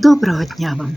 Доброго дня вам!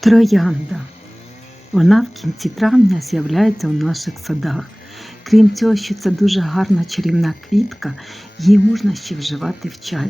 Троянда. Вона в кінці травня з'являється у наших садах. Крім цього, що це дуже гарна чарівна квітка, її можна ще вживати в чай.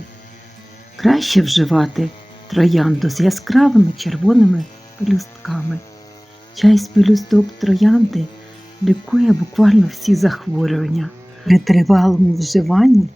Краще вживати троянду з яскравими червоними пелюстками. Чай з пелюсток троянди лікує буквально всі захворювання. При тривалому вживанні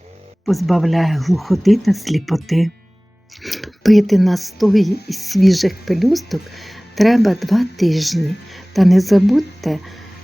позбавляє глухоти та сліпоти. Пити настої із свіжих пелюсток треба два тижні. Та не забудьте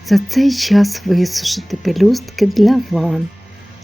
за цей час висушити пелюстки для ван,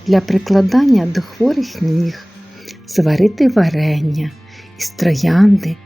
для прикладання до хворих ніг, зварити варення із троянди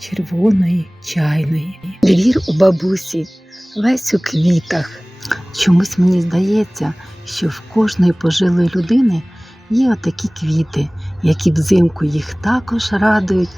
червоної чайної. Двір у бабусі весь у квітах. Чомусь мені здається, що в кожної пожилої людини є отакі квіти, які взимку їх також радують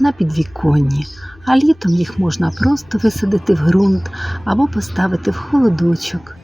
на підвіконні, а літом їх можна просто висадити в ґрунт або поставити в холодочок.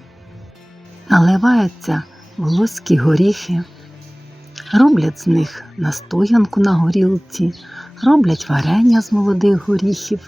Наливаються волоські горіхи, роблять з них настоянку на горілці, роблять варення з молодих горіхів.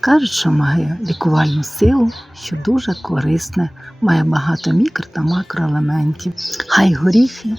Кажуть, що має лікувальну силу, що дуже корисне, має багато мікро та макроелементів. Хай горіхи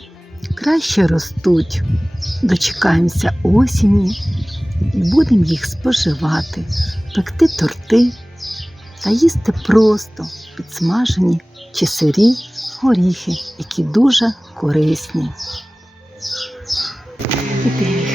краще ростуть. Дочекаємося осені і будемо їх споживати, пекти торти та їсти просто підсмажені чи сирі горіхи, які дуже корисні. Іди,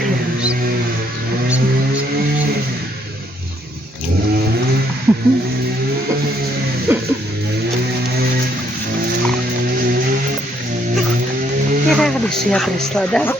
радий, що я прийшла? Да?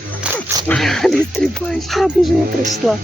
Ти стрибаєш, радий, що я прийшла.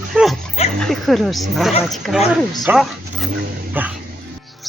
Ти хороший собачка, хороший.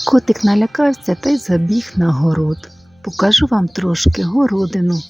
Котик налякався та й забіг на город. Покажу вам трошки городину.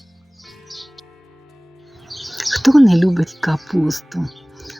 Хто не любить капусту?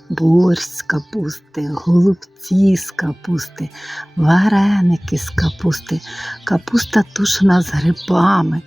Борщ з капусти, голубці з капусти, вареники з капусти, капуста тушена з грибами,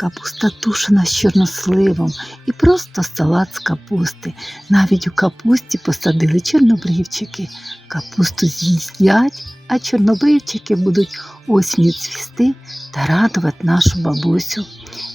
капуста тушена з чорносливом і просто салат з капусти. Навіть у капусті посадили чорнобривчики. Капусту з'їдять, а чорнобривчики будуть осінню цвісти та радувати нашу бабусю.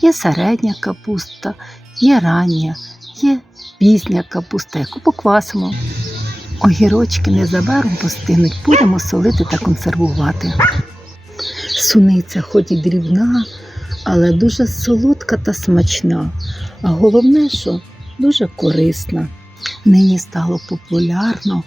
Є середня капуста, є рання, є пізня капуста, яку поквасимо. Огірочки незабаром постинуть, будемо солити та консервувати. Суниця хоч і дрібна, але дуже солодка та смачна, а головне, що дуже корисна. Нині стало популярно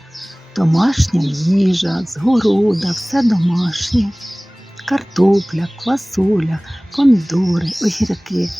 домашня їжа, з города, все домашнє. Картопля, квасоля, помідори, огірки.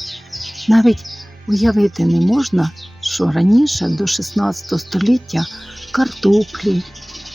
Навіть уявити не можна, що раніше до 16 століття картоплі,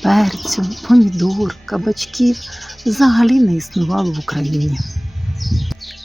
перцю, помідор, кабачків взагалі не існувало в Україні.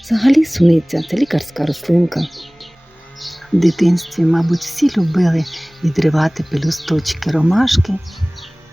Взагалі суниця це лікарська рослинка. В дитинстві, мабуть, всі любили відривати пелюсточки ромашки.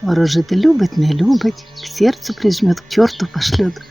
Ворожити любить, не любить, к серцю прижмет, к чорту пошлет.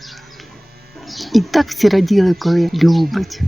І так всі раділи, коли любить.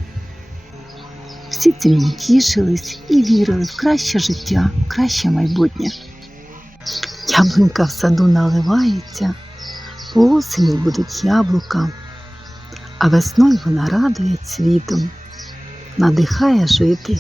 Всі цим тішились і вірили в краще життя, в краще майбутнє. Яблунька в саду наливається, по осені будуть яблука, а весною вона радує цвітом, надихає жити.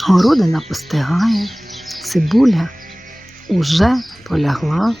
Городина постигає, цибуля уже полягла.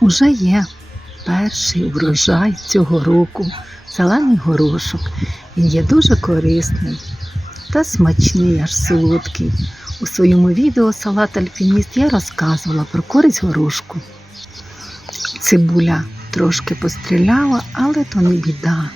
Уже є перший врожай цього року, зелений горошок. Він є дуже корисний та смачний, аж солодкий. У своєму відео Салат Альпініст я розказувала про користь горошку. Цибуля трошки постріляла, але то не біда.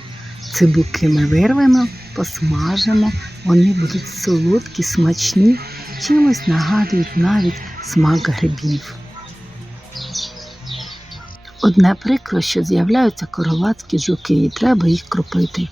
Цибуки ми вирвемо, посмажимо, вони будуть солодкі, смачні, чимось нагадують навіть смак грибів. Одне прикро, що з'являються коровацькі жуки, і треба їх кропити.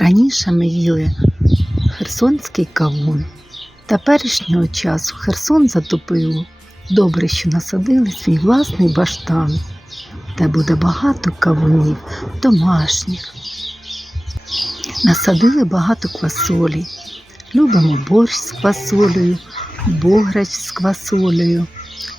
Раніше ми їли херсонський кавун, Теперішнього часу Херсон затопило. Добре, що насадили свій власний баштан, де буде багато кавунів, домашніх. Насадили багато квасолі. Любимо борщ з квасолею, бограч з квасолею.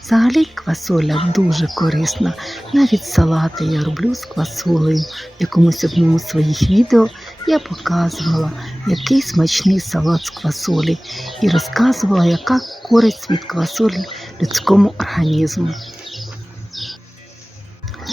Взагалі квасоля дуже корисна. Навіть салати я роблю з квасолею. В якомусь одному з своїх відео я показувала, який смачний салат з квасолі і розказувала, яка користь від квасолі людському організму.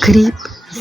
Кріп,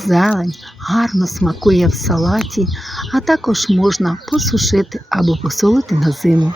зелень гарно смакує в салаті, а також можна посушити або посолити на зиму.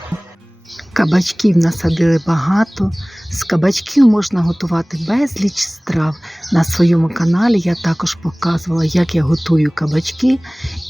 Кабачків насадили багато. З кабачків можна готувати безліч страв. На своєму каналі я також показувала, як я готую кабачки,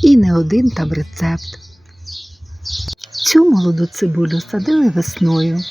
і не один там рецепт. Цю молоду цибулю садили весною.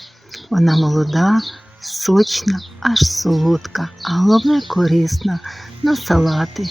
Вона молода, сочна, аж солодка, а головне корисна на салати.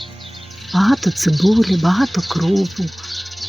Багато цибулі, багато кропу,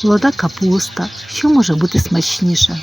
молода капуста. Що може бути смачніше?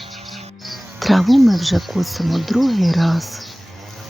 Траву ми вже косимо другий раз,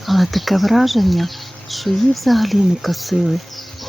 але таке враження, що її взагалі не косили.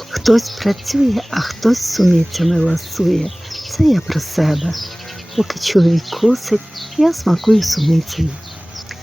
Хтось працює, а хтось суницями ласує. Це я про себе. Поки чоловік косить, я смакую суницею.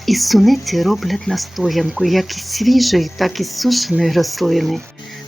Із суниці роблять настоянку, як із свіжої, так і з сушеної рослини.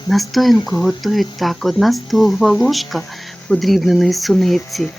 Настоянку готують так: одна столова ложка подрібненої суниці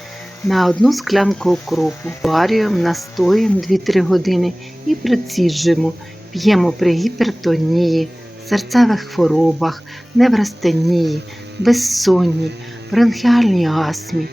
на одну склянку окропу. Варюємо, настоюємо 2-3 години і приціджуємо. П'ємо при гіпертонії, серцевих хворобах, неврастенії, безсонні, бронхіальній астмі,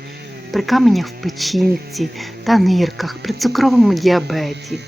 при каменях в печінці та нирках, при цукровому діабеті,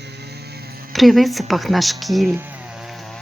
при висипах на шкілі,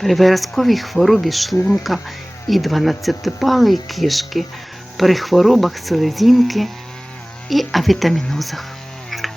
при виразковій хворобі шлунка і 12-палої кишки, при хворобах селезінки і авітамінозах.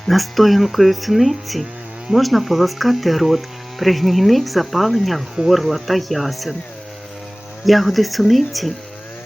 Настоянкою суниці можна полоскати рот при гнійних запаленнях горла та ясен. Ягоди суниці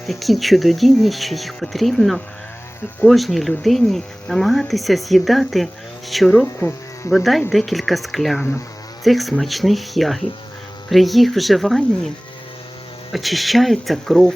такі чудодійні, що їх потрібно кожній людині намагатися з'їдати щороку бодай декілька склянок цих смачних ягід. При їх вживанні очищається кров,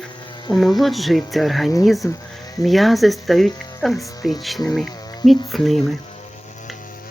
омолоджується організм, м'язи стають еластичними, міцними.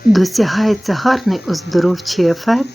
Досягається гарний оздоровчий ефект,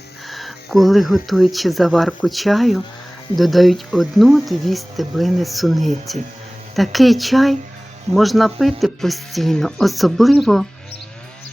коли, готуючи заварку чаю, додають одну-дві стеблини суниці. Такий чай можна пити постійно, особливо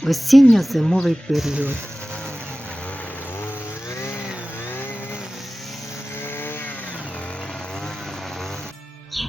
в осінньо-зимовий період.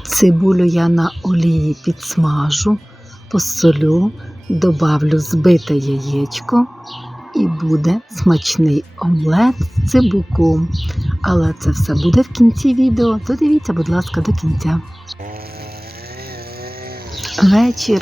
Цибулю я на олії підсмажу, посолю, добавлю збите яєчко і буде смачний омлет з цибуком. Але це все буде в кінці відео. Додивіться, будь ласка, до кінця. Вечір,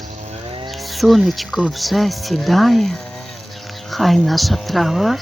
сонечко вже сідає, хай наша трава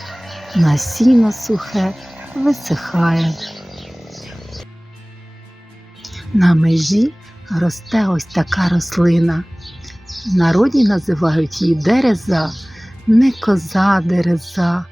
на сіно сухе висихає. На межі росте ось така рослина. В народі називають її дереза, не коза дереза,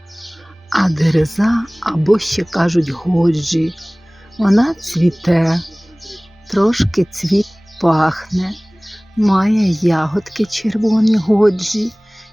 а дереза або ще кажуть годжі. Вона цвіте, трошки цвіт пахне, має ягодки червоні годжі,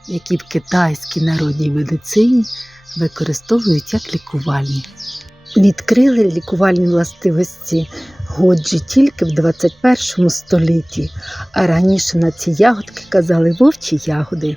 які в китайській народній медицині використовують як лікувальні. Відкрили лікувальні властивості годжі тільки в 21 столітті, а раніше на ці ягодки казали вовчі ягоди.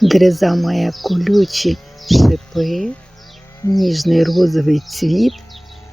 Дереза має колючі шипи, ніжний розовий цвіт,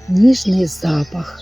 ніжний запах.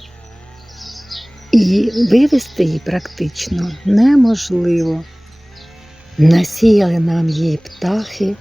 І вивести її практично неможливо. Насіяли нам її птахи,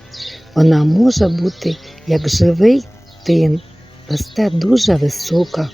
вона може бути як живий тин, росте дуже висока.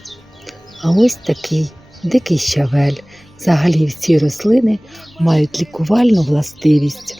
А ось такий дикий щавель. Взагалі всі рослини мають лікувальну властивість.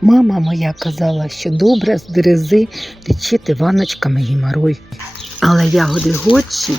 Мама моя казала, що добре з дерези лічити ваночками геморой. Але ягоди годжі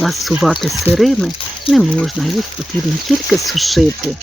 ласувати сирими не можна, їх потрібно тільки сушити.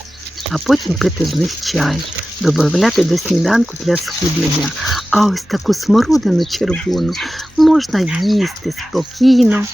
а потім пити з них чай, додати до сніданку для схуднення. А ось таку смородину червону можна їсти спокійно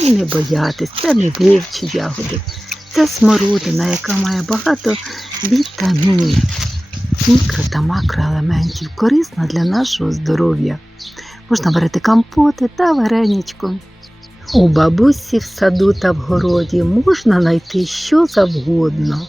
і не боятись. Це не вовчі ягоди. Це смородина, яка має багато вітамінів, мікро та макроелементів, корисна для нашого здоров'я. Можна варити компоти та вареничку. У бабусі в саду та в городі можна знайти що завгодно.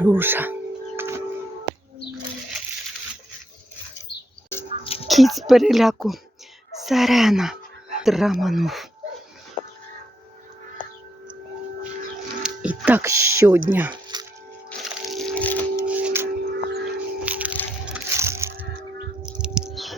Стара. Кіт з переляку. Сирена. Драманув. І так щодня.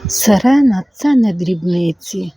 Сирена це не дрібниці,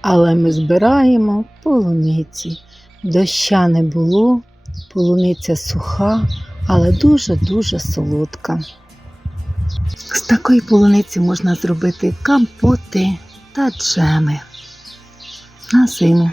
але ми збираємо полуниці. Доща не було, полуниця суха, але дуже-дуже солодка. З такої полуниці можна зробити компоти та джеми на зиму.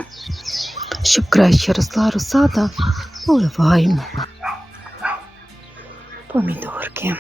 Щоб краще росла розсада, поливаємо помідорки.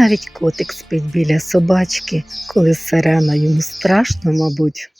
Навіть котик спить біля собачки, коли сирена йому страшно, мабуть.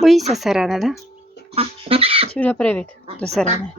Боїся сирени, да? Чи вже привик до сирени?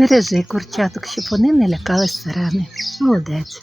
Бережи курчаток, щоб вони не лякались сирени. Молодець.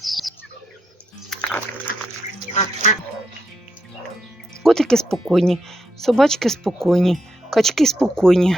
Котики спокійні, собачки спокійні, качки спокійні.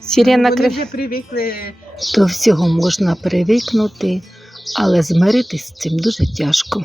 Сирена Вони крив... вже привикли. До всього можна привикнути, але змиритись з цим дуже тяжко.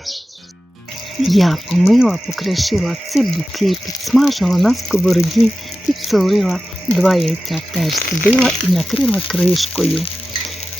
Я помила, покришила цибуки, підсмажила на сковороді, підсолила, два яйця теж збила і накрила кришкою.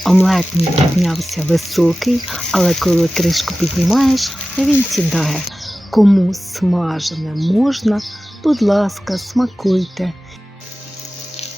Омлет мій піднявся високий, але коли кришку піднімаєш, він сідає. Кому смажене можна, будь ласка, смакуйте.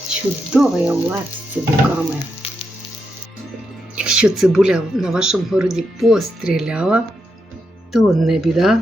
Чудовий омлет з цибуками. Якщо цибуля на вашому городі постріляла, то не біда.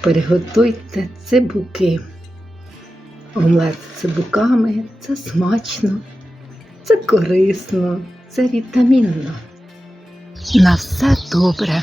Переготуйте цибуки. Омлет з цибуками це смачно, це корисно, це вітамінно. На все добре.